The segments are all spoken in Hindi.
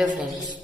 हेलो फ्रेंड्स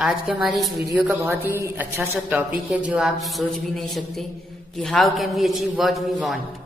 आज के हमारे इस वीडियो का बहुत ही अच्छा सा टॉपिक है जो आप सोच भी नहीं सकते कि how can we achieve what we want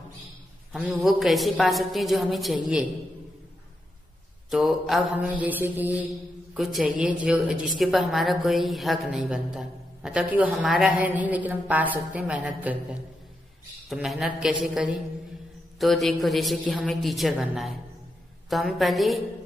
हम वो कैसे पा सकते हैं जो हमें चाहिए? तो अब हमें जैसे कि कुछ चाहिए जो, जिसके ऊपर हमारा कोई हक नहीं बनता। मतलब कि वो हमारा है नहीं, लेकिन हम पा सकते हैं मेहनत कर कर तो मेहनत कैसे करें? तो देखो, जैसे कि हमें टीचर बनना है। तो हमें पहले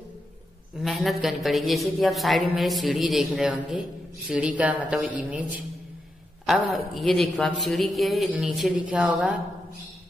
मेहनत करनी पड़ेगी। जैसे कि आप साइड में मेरे सीढ़ी देख रहे होंगे, सीढ़ी का मतलब इमेज अब ये देखो, आप सीढ़ी के नीचे लिखा होगा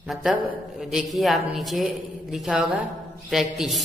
मतलब देखिए, आप नीचे लिखा होगा प्रैक्टिस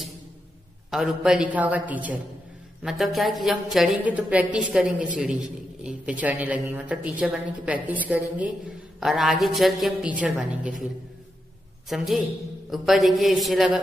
और ऊपर लिखा होगा टीचर मतलब क्या है कि जब हम चढ़ेंगे तो प्रैक्टिस करेंगे सीढ़ी पे चढ़ने लगेंगे। मतलब टीचर बनने की प्रैक्टिस करेंगे, और आगे चल के हम टीचर बनेंगे फिर। समझे? ऊपर देखिए इससे लगा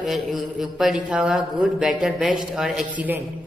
ऊपर लिखा होगा गुड बेटर बेस्ट और एक्सीलेंट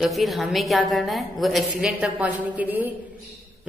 तो फिर हमें क्या करना है? वो एक्सीलेंट तक पहुँचने के लिए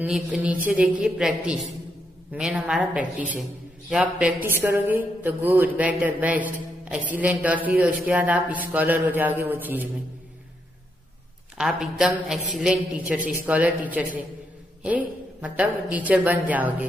नी, नीचे देखिए प्रैक्टिस मेन हमारा प्रैक्टिस है। जब आप प्रैक्टिस करोगे तो गुड बेटर बेस्ट एक्सीलेंट और फिर उसके बाद आप स्कॉलर हो जाओगे वो चीज़ में। आप एकदम एक्सीलेंट टीचर से स्कॉलर टीचर से मतलब टीचर बन जाओगे।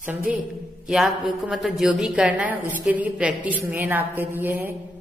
समझे? कि आपको मतलब जो भी करना है, उसके लिए प्रैक्टिस मेन आपके लिए है।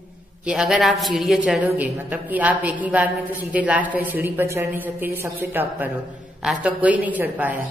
कि अगर आप सीढ़ियाँ चढ़ोगे मतलब कि आप एक ही बार में तो सीधे लास्ट वाली सीढ़ी पर चढ़ नहीं सकते सबसे टॉप पर हो। आज तक तो कोई नहीं चढ़ पाया।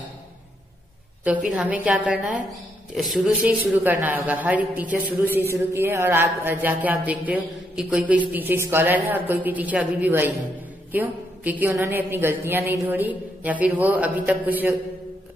तो फिर हमें क्या करना है? शुरू से ही शुरू करना होगा। हर एक टीचर शुरू से ही शुरू किए और आप, जाके आप देखते हो कि कोई कोई टीचर स्कॉलर है, और कोई कोई टीचर अभी भी वही है। क्यों? क्योंकि उन्होंने अपनी गलतियाँ नहीं ढोड़ी या फिर वो अभी तक कुछ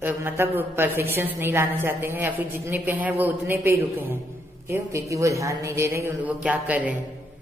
मतलब परफेक्शन नहीं लाना चाहते हैं, या फिर जितने पे हैं, वो उतने पे ही रुके हैं। क्यों? क्योंकि वो ध्यान नहीं दे रहे कि वो क्या कर रहे हैं।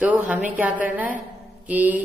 तो हमें क्या करना है कि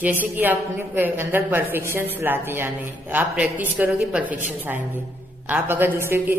जैसे कि आपने अंदर परफेक्शन लाते जाने आप प्रैक्टिस करोगे परफेक्शन आएँगे। आप अगर दूसरे के,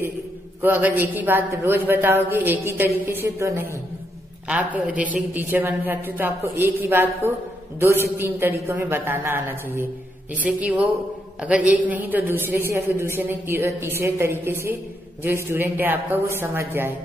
को अगर एक ही बात रोज बताओगे, एक ही तरीके से तो नहीं। आप जैसे कि टीचर बन जाते तो आपको एक ही बात को दो से तीन तरीकों में बताना आना चाहिए। जिससे कि वो अगर एक नहीं तो दूसरे से या फिर दूसरे नहीं तीसरे तरीके से जो स्टूडेंट है आपका वो समझ जाए।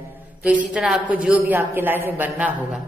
तो इसी तरह आपको जो भी आपके लाइफ में बनना होगा,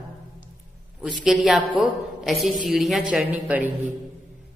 उसके लिए आपको ऐसी सीढ़ियाँ चढ़नी पड़ेंगी।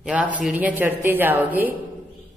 जब आप सीढ़ियाँ चढ़ते जाओगे,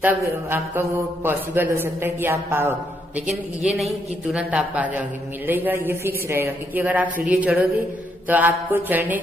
तब आपका वो पॉसिबल हो सकता है कि आप पाओ। लेकिन ये नहीं कि तुरंत आप पा जाओगे मिलेगा ये फिक्स रहेगा। क्योंकि अगर आप सीढ़ियाँ चढ़ोगे तो आपको चढ़ने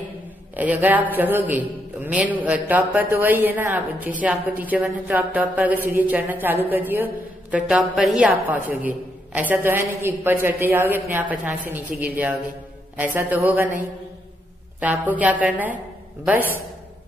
अगर आप चढ़ोगे मेन टॉप पर तो वही है ना, आप जैसे आपको टीचर बनना तो आप टॉप पर अगर सीढ़ी चढ़ना चालू कर दियो तो टॉप पर ही आप पहुंचोगे। ऐसा तो है नहीं कि ऊपर चढ़ते जाओगे, अपने आप अचानक से नीचे गिर जाओगे। ऐसा तो होगा नहीं। तो आपको क्या करना है? बस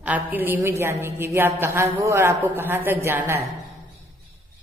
आपकी लिमिट जानने की भी आप कहाँ हो और आपको कहाँ तक जाना है।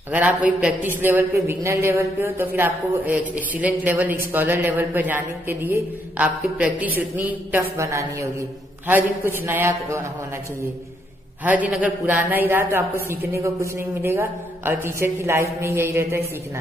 अगर आप कोई प्रैक्टिस लेवल पे बिगनर लेवल पे हो तो फिर आपको एक्सीलेंट लेवल स्कॉलर लेवल पर जाने के लिए आपकी प्रैक्टिस उतनी टफ बनानी होगी। हर दिन कुछ नया होना चाहिए। हर दिन अगर पुराना ही रहा तो आपको सीखने को कुछ नहीं मिलेगा और टीचर की लाइफ में यही रहता है सीखना।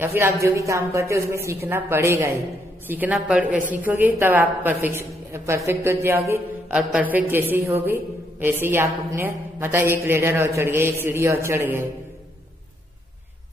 या फिर आप जो भी काम करते हैं उसमें सीखना पड़ेगा ही। सीखना पड़, सीखोगे तब आप परफेक्ट परफेक्ट जाओगे और परफेक्ट जैसे ही होगी, वैसे ही आप अपने मतलब एक लेडर और चढ़ गए, एक सीढ़ी और चढ़ गए।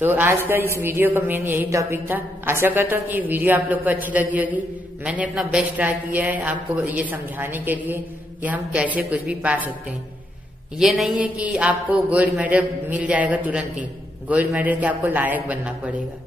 तो आज का इस वीडियो का मेन यही टॉपिक था। आशा करता हूँ कि वीडियो आप लोग को अच्छी लगी होगी। मैंने अपना बेस्ट ट्राई किया है आपको ये समझाने के लिए कि हम कैसे कुछ भी पा सकते हैं। ये नहीं है कि आपको गोल्ड मेडल मिल जाएगा तुरंत ही। गोल्ड मेडल के आपको लायक बनना पड़ेगा।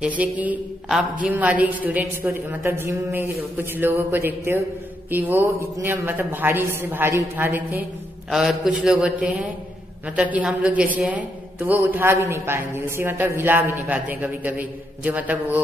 जैसे कि आप जिम वाले स्टूडेंट्स को मतलब जिम में कुछ लोगों को देखते हो कि वो इतने मतलब भारी से भारी उठा लेते हैं और कुछ लोग होते हैं मतलब कि हम लोग जैसे हैं तो वो उठा भी नहीं पाएँगे, उसे मतलब हिला भी नहीं पाते कभी कभी जो मतलब वो,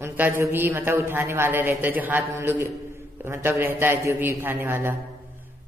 उनका जो भी मतलब उठाने वाला रहता है, जो हाथ में लोग मतलब रहता है जो भी उठाने वाला।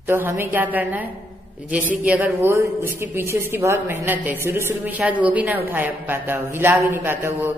तो हमें क्या करना है? जैसे कि अगर वो उसके पीछे उसकी बहुत मेहनत है शुरू शुरू में शायद वो भी ना उठा पाता हो, हिला भी नहीं पाता वो,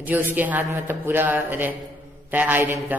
जो उसके हाथ में मतलब पूरा रहता है आयरन का।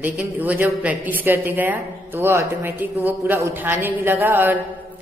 लेकिन वो जब प्रैक्टिस करते गया तो वो ऑटोमेटिक वो पूरा उठाने भी लगा और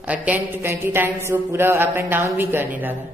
टेन टू ट्वेंटी टाइम्स वो पूरा अप एंड डाउन भी करने लगा।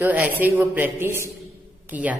तो ऐसे ही वो प्रैक्टिस किया।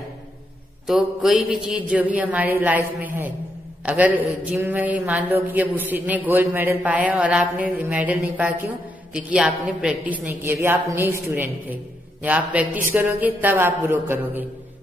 तो कोई भी चीज़ जो भी हमारी लाइफ में है, अगर जिम में मान लो कि अब उसने गोल्ड मेडल पाया और आपने मेडल नहीं पाया क्यों? क्योंकि आपने प्रैक्टिस नहीं की अभी आप न्यू स्टूडेंट थे। जब आप प्रैक्टिस करोगे, तब आप ग्रो करोगे।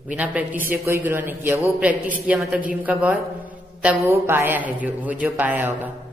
बिना प्रैक्टिस से कोई ग्रो नहीं किया। वो प्रैक्टिस किया मतलब जिम का बॉय तब वो पाया है जो, वो जो पाया होगा।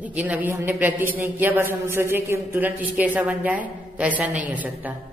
लेकिन अभी हमने प्रैक्टिस नहीं किया, बस हम सोचे कि हम तुरंत इसके ऐसा बन जाए तो ऐसा नहीं हो सकता।